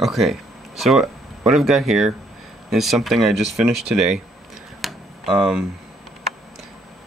Okay, so what I've got here is something I just finished today. Um,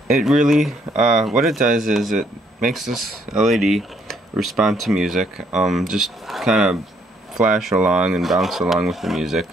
it really, uh, what it does is it makes this LED respond to music, um, just kind of flash along and bounce along with the music.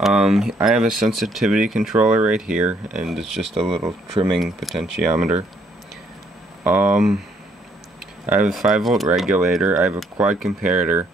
Um, I have a sensitivity controller right here, and it's just a little trimming potentiometer. Um, I have a 5 volt regulator, I have a quad comparator,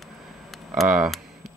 uh,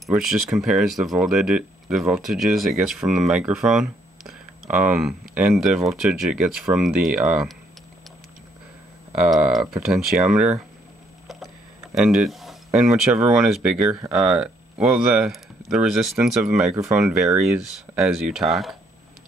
which just compares the voltage the voltages it gets from the microphone um, and the voltage it gets from the uh, uh, potentiometer. And it and whichever one is bigger uh, well the the resistance of the microphone varies as you talk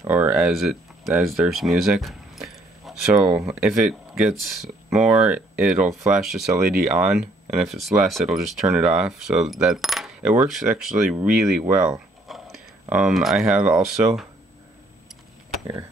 or as it as there's music. So if it gets more it'll flash this LED on and if it's less it'll just turn it off. So that it works actually really well. Um, I have also here.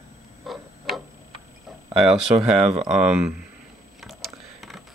I also have um,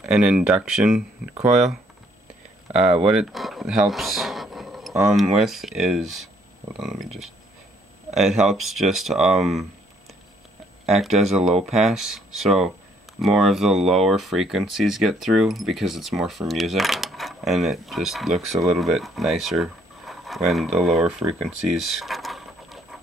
an induction coil. Uh, what it helps um, with is hold on let me just it helps just um, act as a low pass. So more of the lower frequencies get through because it's more for music and it just looks a little bit nicer when the lower frequencies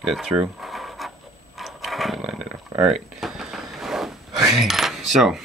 get through. Alright. Okay, so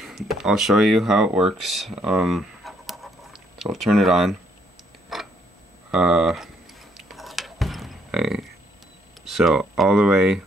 I'll show you how it works. Um, so I'll turn it on. Uh, okay. So all the way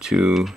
to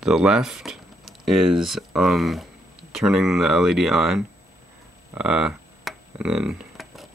the left is um, turning the LED on uh, and then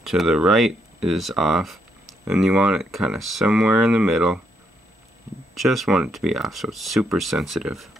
to the right is off and you want it kind of somewhere in the middle. Just want it to be off so it's super sensitive.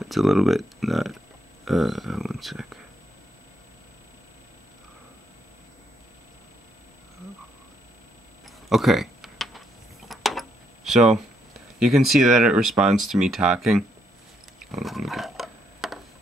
It's a little bit not uh, one sec. Okay. So you can see that it responds to me talking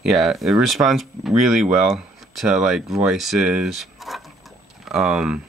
yeah it responds really well to like voices. Um,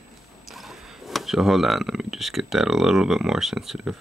so hold on, let me just get that a little bit more sensitive.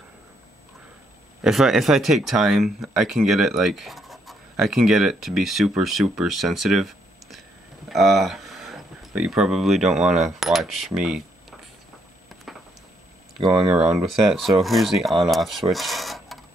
If I if I take time, I can get it like I can get it to be super super sensitive. Uh, but you probably don't want to watch me going around with that. So here's the on off switch.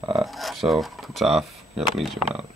Uh, so it's off. Here, let me zoom out.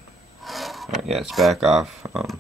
Right, yeah, it's back off. Um,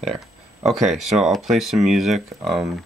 there. Okay, so I'll play some music. Um,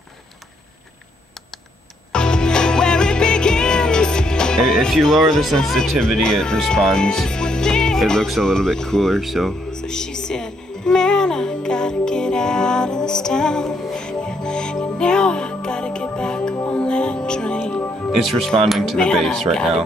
if you lower the sensitivity, it responds. It looks a little bit cooler, so. So she said, Man, I gotta get out of this town. Yeah, now I gotta get back on that train. It's responding to the bass right now.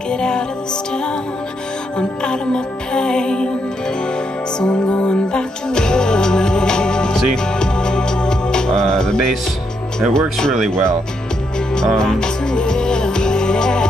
I'm out of my pain. So I'm going back to work. See? Uh, the bass, it works really well. Um,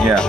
yeah.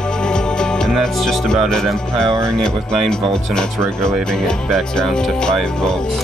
And that's just about it. I'm powering it with 9 volts and it's regulating it back down to 5 volts.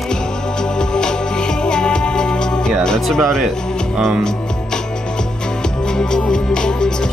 Yeah, that's about it. Um,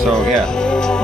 so yeah.